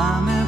Amen.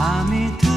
밤이 들